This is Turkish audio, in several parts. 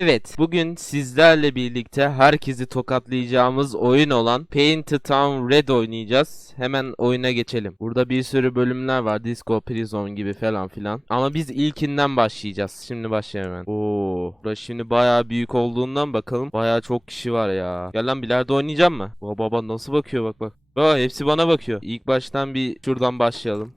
Evet, bugün sizlerle birlikte herkesi tokatlayacağımız oyun olan Painted Town Red oynayacağız. Hemen oyuna geçelim. Burada bir sürü bölümler var. Disco Prison gibi falan filan. Ama biz ilkinden başlayacağız. Şimdi başlayalım hemen. Oo, burası şimdi bayağı büyük olduğundan bakalım. Bayağı çok kişi var ya. Gel lan bilardo oynayacağım mı? Baba baba nasıl bakıyor bak bak. Aa, hepsi bana bakıyor. İlk baştan bir şuradan başlayalım.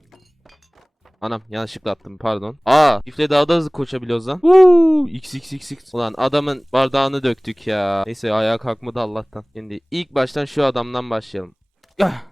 Anam yanlışlıkla attım pardon. Aa çiftle daha da hızlı koşabiliyoruz lan. Woo! X x x x. Ulan adamın bardağını döktük ya. Neyse ayağa kalkmadı Allah'tan. Şimdi ilk baştan şu adamdan başlayalım. Ah!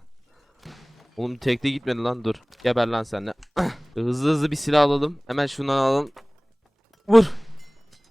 Oğlum tekte gitmedi lan dur. Geber lan sen de. Ah! hızlı hızlı bir silah alalım. Hemen şundan alalım. Vur.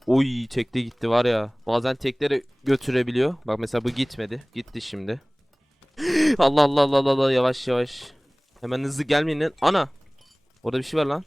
Oy tekte gitti var ya. Bazen tekleri götürebiliyor. Bak mesela bu gitmedi. Gitti şimdi. Allah Allah Allah Allah Allah yavaş yavaş. Hemen hızlı gelmeyin lan. Ana. Orada bir şey var lan.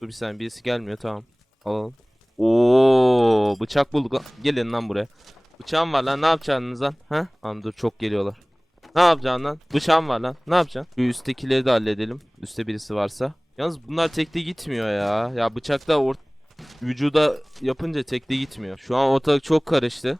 Dur bir saniye birisi gelmiyor tamam. Alalım. Oo bıçak bulduk. Gelin lan buraya. Bıçağım var lan ne yapacaksınız lan? Ha? Tamam dur çok geliyorlar. Ne yapacaksın lan? Bıçağım var lan. Ne yapacaksın? Şu üsttekileri de halledelim. Üstte birisi varsa. Yalnız bunlar tekte gitmiyor ya. Ya bıçakta or vücuda yapınca tekte gitmiyor. Şu an ortalık çok karıştı.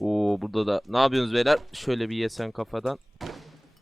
Oo burada da ne yapıyorsunuz beyler? Şöyle bir yesen kafadan.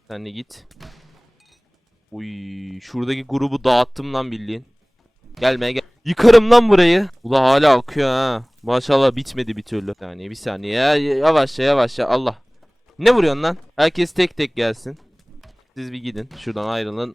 Sen de git. Uy, şuradaki grubu dağıttım lan bildiğin. Gelmeye gel. Yıkarım lan burayı. Ula hala akıyor ha. Maşallah bitmedi bir türlü. Bir saniye bir saniye ya yavaşça yavaşça Allah. Ne vuruyorsun lan? Herkes tek tek gelsin. Siz bir gidin. Şuradan ayrılın.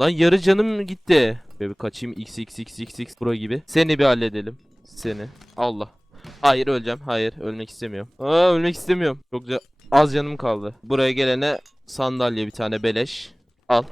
Lan yarı canım gitti. Böyle bir kaçayım x x x x x pro gibi. Seni bir halledelim. Seni. Allah. Hayır öleceğim. Hayır ölmek istemiyorum. Aa ölmek istemiyorum. Çok az canım kaldı. Buraya gelene sandalye bir tane beleş. Al.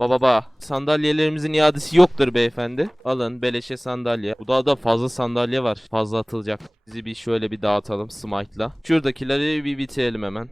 Baba baba. Sandalyelerimizin iadesi yoktur beyefendi. Alın beleşe sandalye. Bu da fazla sandalye var. Fazla atılacak. Bizi bir şöyle bir dağıtalım smite'la. Şuradakileri bir bitirelim hemen.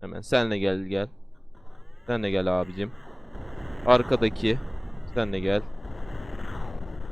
Hemen sen de gel gel. Sen de gel abicim. Arkadaki. Sen de gel.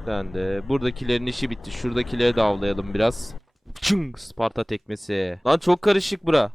Sen de. Buradakilerin işi bitti. Şuradakileri de avlayalım biraz. Çın Sparta tekmesi. Lan çok karışık bura.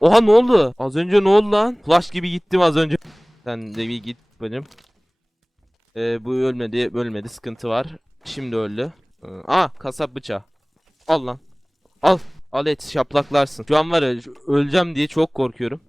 Oha ne oldu? Az önce ne oldu lan? Flash gibi gittim az önce. Sen de bir git benim. Ee, bu ölmedi, ölmedi. Sıkıntı var. Şimdi öldü. Ee, Aa, kasap bıçağı. Al lan. Al. Al et şaplaklarsın. Şu an var ya öleceğim diye çok korkuyorum.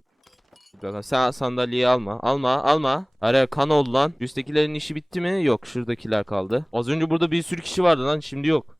Sen sandalyeyi alma. Alma, alma. Araya kan oldu lan. Üsttekilerin işi bitti mi? Yok, şuradakiler kaldı. Az önce burada bir sürü kişi vardı lan, şimdi yok.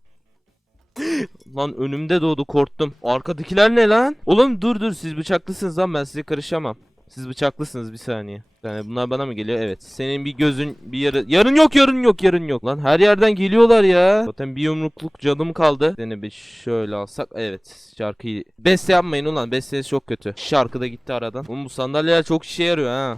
Lan önümde doğdu korktum. Arkadakiler ne lan? Oğlum dur dur siz bıçaklısınız lan ben size karışamam. Siz bıçaklısınız bir saniye. Yani bunlar bana mı geliyor? Evet. Senin bir gözün bir yarı... Yarın yok yarın yok yarın yok. Lan her yerden geliyorlar ya. Zaten bir yumrukluk canım kaldı. Seni bir şöyle alsak. Evet şarkıyı... Beste yapmayın ulan. Bestesi çok kötü. Şarkı da gitti aradan. Oğlum bu sandalyeler çok işe yarıyor ha.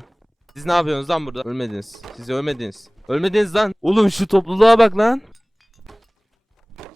Siz ne yapıyorsunuz lan burada? Ölmediniz. Siz ölmediniz. Ölmediniz lan. Oğlum şu topluluğa bak lan.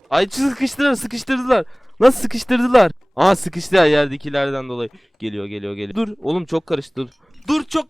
Ay sıkıştırdılar sıkıştırdılar. Nasıl sıkıştırdılar? Aa sıkıştılar yerdekilerden dolayı. Geliyor geliyor geliyor. Dur oğlum çok karıştı. Dur, dur çok.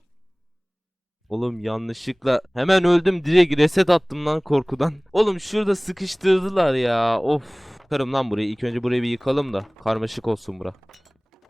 Oğlum yanlışlıkla hemen öldüm direkt reset attım lan korkudan. Oğlum şurada sıkıştırdılar ya. Of. Karım lan burayı. İlk önce burayı bir yıkalım da karmaşık olsun bura.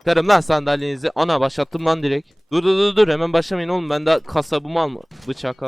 Karım lan sandalyenizi. Ana başlattım lan direkt. Dur dur dur dur hemen başlamayın oğlum ben daha kasabımı alma bıçak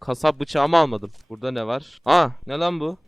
kasap bıçağımı almadım. Burada ne var? Aa ne lan bu?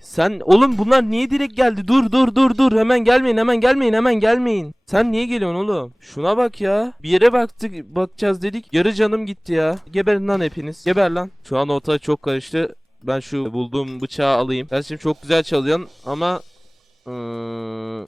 Sen oğlum bunlar niye direkt geldi? Dur dur dur dur hemen gelmeyin hemen gelmeyin hemen gelmeyin. Sen niye geliyorsun oğlum? Şuna bak ya. Bir yere baktık bakacağız dedik. Yarı canım gitti ya. Geberin lan hepiniz. Geber lan. Şu an ortalık çok karıştı. Ben şu bulduğum bıçağı alayım. Sen şimdi çok güzel çalıyorsun ama ıı,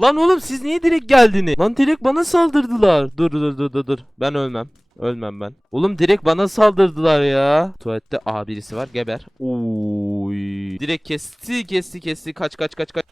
Lan oğlum siz niye direkt geldiniz? Lan direkt bana saldırdılar. Dur dur dur dur dur. Ben ölmem. Ölmem ben. Oğlum direkt bana saldırdılar ya. Tuvalette aa birisi var. Geber. Oy. Direkt kesti kesti kesti. Kaç kaç kaç kaç.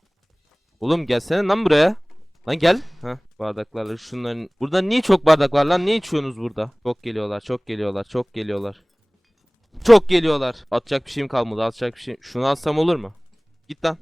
Oğlum gelsene lan buraya. Lan gel. Ha bardaklarla şunların. Burada niye çok bardak var lan? Ne içiyorsunuz burada? Çok geliyorlar. Çok geliyorlar. Çok geliyorlar. Çok geliyorlar. Atacak bir şeyim kalmadı. Atacak bir şey. Şunu alsam olur mu? Git lan.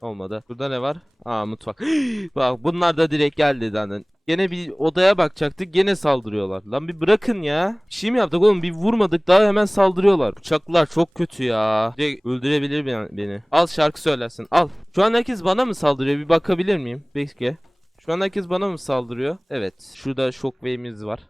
Olmadı. Burada ne var? Aa mutfak. Bak bunlar da direkt geldi zaten. Gene bir odaya bakacaktık gene saldırıyorlar. Lan bir bırakın ya. Bir şey mi yaptık oğlum bir vurmadık daha hemen saldırıyorlar. Bıçaklar çok kötü ya. De öldürebilir beni. Al şarkı söylesin al. Şu an herkes bana mı saldırıyor bir bakabilir miyim? Belki. Şu an herkes bana mı saldırıyor? Evet. Şurada shockwave'imiz var.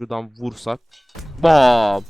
Şuradan vursak. Bam.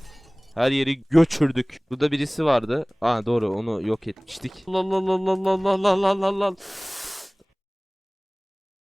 Her yeri göçürdük. Burada birisi vardı. Aa doğru onu yok etmiştik. Allah Allah Allah Allah Allah Allah Allah.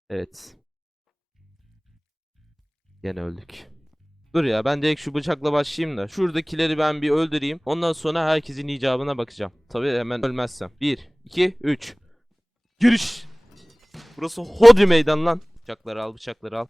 Evet. Gene öldük. Dur ya ben direkt şu bıçakla başlayayım da. Şuradakileri ben bir öldüreyim. Ondan sonra herkesin icabına bakacağım. Tabii hemen ölmezsem. 1, 2, 3. Giriş. Burası hodri meydan lan. Bıçakları al bıçakları al.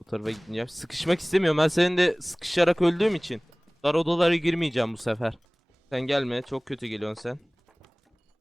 Bu tarafa gideceğim. Sıkışmak istemiyorum. Ben senin de sıkışarak öldüğüm için. Dar odalara girmeyeceğim bu sefer. Sen gelme. Çok kötü geliyorsun sen.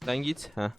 Sen git. Heh.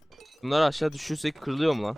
Bunlar aşağı düşürsek kırılıyor mu lan?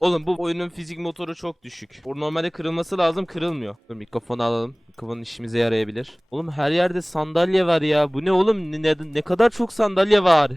Oğlum bu oyunun fizik motoru çok düşük. O normalde kırılması lazım kırılmıyor. Dur mikrofonu alalım. Mikrofonun işimize yarayabilir. Oğlum her yerde sandalye var ya. Bu ne oğlum? Ne, ne, kadar çok sandalye var.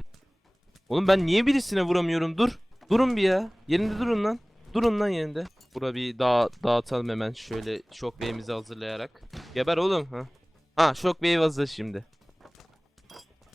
Oğlum ben niye birisine vuramıyorum? Dur. Durun bir ya. Yerinde durun lan. Durun lan yerinde. Bura bir dağ dağıtalım hemen şöyle shockwave'imizi hazırlayarak. Geber oğlum. Ha, ha shockwave hazır şimdi.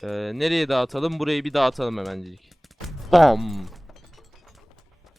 Ee, nereye dağıtalım? Burayı bir dağıtalım hemencik. Bam.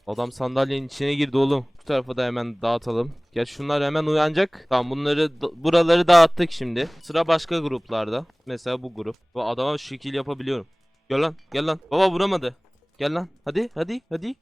Adam sandalyenin içine girdi oğlum. Bu tarafa da hemen dağıtalım. Gel şunlar hemen uyanacak. Tamam bunları buraları dağıttık şimdi. Sıra başka gruplarda. Mesela bu grup. Bu adama şekil yapabiliyorum. Gel lan gel lan. Baba vuramadı. Gel lan. Hadi hadi hadi.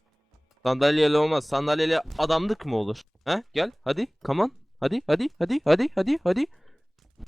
Sandalyeyle olmaz. Sandalyeyle adamlık mı olur? He? Gel hadi. On. Hadi hadi hadi hadi hadi hadi.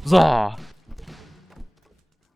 Za.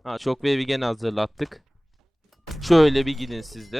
Ha çok wave'i gene hazırlattık. Şöyle bir gidin siz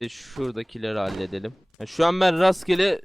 de şuradakileri halledelim. Şu an ben rastgele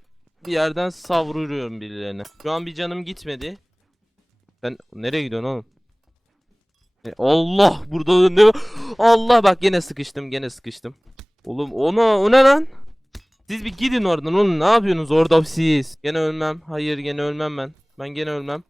bir yerden savruyorum birilerine. Şu an bir canım gitmedi. Sen nereye gidiyorsun oğlum? E, Allah burada ne Allah bak gene sıkıştım gene sıkıştım. Oğlum onu o ne lan? Siz bir gidin oradan oğlum ne yapıyorsunuz orada siz? Gene ölmem. Hayır gene ölmem ben. Ben gene ölmem.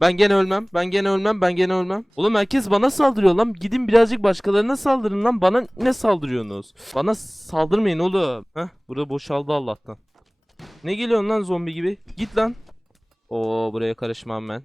Ben gene ölmem. Ben gene ölmem. Ben gene ölmem. Oğlum herkes bana saldırıyor lan. Gidin birazcık başkalarına saldırın lan. Bana ne saldırıyorsunuz? Bana saldırmayın oğlum. Heh burada boşaldı Allah'tan. Ne geliyorsun lan zombi gibi? Git lan. Oo buraya karışmam ben.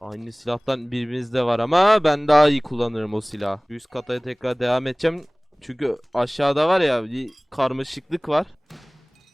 Aynı silahtan birbirimizde var ama ben daha iyi kullanırım o silahı. Üst kata tekrar devam edeceğim. Çünkü aşağıda var ya bir karmaşıklık var.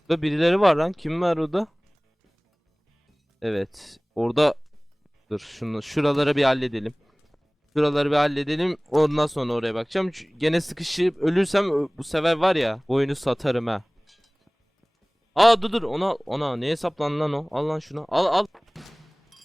Burada birileri var lan. Kim var orada? Evet. Orada dur şunu şuraları bir halledelim. Şuraları bir halledelim. Ondan sonra oraya bakacağım. Ç- Gene sıkışıp ölürsem bu sefer var ya oyunu satarım ha. Aa dur dur ona ona ne hesaplan lan o? Al lan şunu. Al al.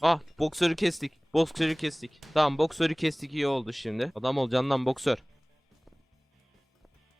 Ah boksörü kestik. Boksörü kestik. Tamam boksörü kestik iyi oldu şimdi. Adam olacaksın lan boksör.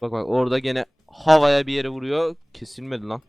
Bak bak orada gene havaya bir yere vuruyor. Kesilmedi lan.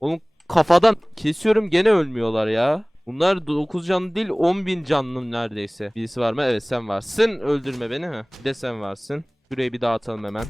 Oğlum kafadan kesiyorum gene ölmüyorlar ya. Bunlar 9 canlı değil 10.000 canlı neredeyse. Birisi var mı? Evet sen varsın. Öldürme beni ha. Bir de sen varsın. Şurayı bir dağıtalım hemen.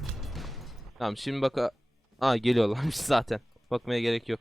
Tamam şimdi bak. Aa geliyorlarmış zaten. Bakmaya gerek yok.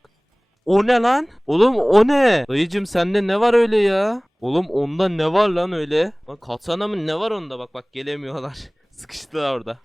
O ne lan? Oğlum o ne? Dayıcım sende ne var öyle ya? Oğlum onda ne var lan öyle? Lan katana mı ne var onda? Bak bak gelemiyorlar. Sıkıştılar orada.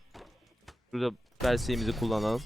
Burada perseyimizi kullanalım.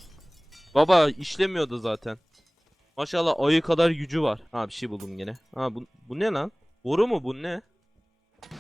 Baba işlemiyordu zaten. Maşallah ayı kadar gücü var. Ha bir şey buldum gene. Ha bu, bu ne lan? Boru mu bu ne?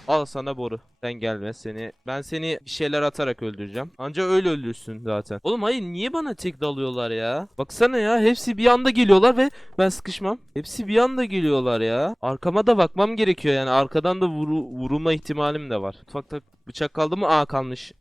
Al sana boru. Sen gelme seni. Ben seni bir şeyler atarak öldüreceğim. Anca öyle öldürsün zaten. Oğlum hayır niye bana tek dalıyorlar ya? Baksana ya hepsi bir anda geliyorlar ve ben sıkışmam. Hepsi bir anda geliyorlar ya. Arkama da bakmam gerekiyor yani. Arkadan da vuru, vurulma ihtimalim de var. Mutfakta bıçak kaldı mı? Aa kalmış.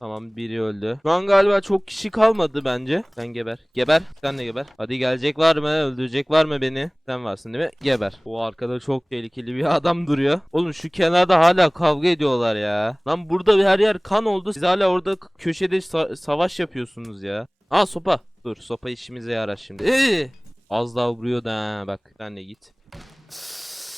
Tamam biri öldü. Şu an galiba çok kişi kalmadı bence. Sen geber. Geber. Sen de geber. Hadi gelecek var mı? Öldürecek var mı beni? Sen varsın değil mi? Geber. O arkada çok tehlikeli bir adam duruyor. Oğlum şu kenarda hala kavga ediyorlar ya. Lan burada her yer kan oldu. Siz hala orada köşede sa- savaş yapıyorsunuz ya. Aa sopa. Dur sopa işimize yarar şimdi. Ee! Az daha vuruyor da bak. Sen de git.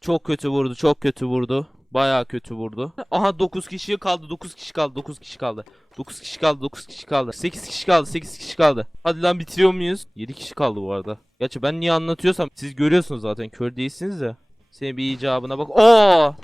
Çok kötü vurdu. Çok kötü vurdu. Bayağı kötü vurdu. Aha 9 kişi kaldı. 9 kişi kaldı. 9 kişi kaldı. 9 kişi kaldı. 9 kişi kaldı. 8 kişi kaldı. 8 kişi kaldı. Hadi lan bitiriyor muyuz? 7 kişi kaldı bu arada. Gerçi ben niye anlatıyorsam siz görüyorsunuz zaten. Kör değilsiniz de. Senin bir icabına bak. Oo!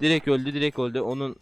Direkt öldü. Direkt öldü. Onun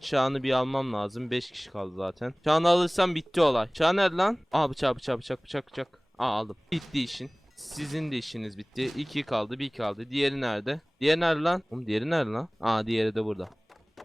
Çağını bir almam lazım. 5 kişi kaldı zaten. Çağını alırsam bitti olay. Çağ nerede lan? Aa bıçak bıçak bıçak bıçak bıçak. Aa aldım. Bitti işin. Sizin de işiniz bitti. 2 kaldı, 1 kaldı. Diğeri nerede? Diğeri nerede lan? Oğlum diğeri nerede lan? Aa diğeri de burada.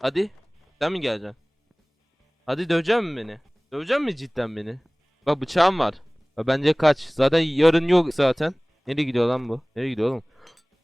Hadi. Sen mi geleceksin? Hadi dövecek mi beni? Dövecek mi cidden beni? Bak bıçağım var. Ya bence kaç. Zaten yarın yok zaten. Nereye gidiyor lan bu? Nereye gidiyor oğlum?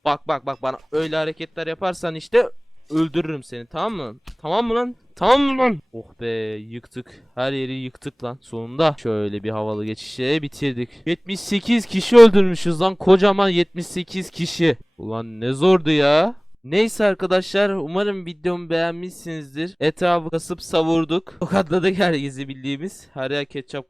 Bak bak bak bana öyle hareketler yaparsan işte öldürürüm seni tamam mı? Tamam mı lan? Tamam mı lan? Oh be yıktık. Her yeri yıktık lan. Sonunda şöyle bir havalı geçişe bitirdik. 78 kişi öldürmüşüz lan. Kocaman 78 kişi. Ulan ne zordu ya. Neyse arkadaşlar umarım videomu beğenmişsinizdir. Etrafı kasıp savurduk. Tokatladık herkesi bildiğimiz. Her yer ketçap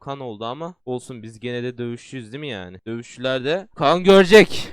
kan oldu ama olsun biz gene de dövüşçüyüz değil mi yani? Dövüşçüler de kan görecek.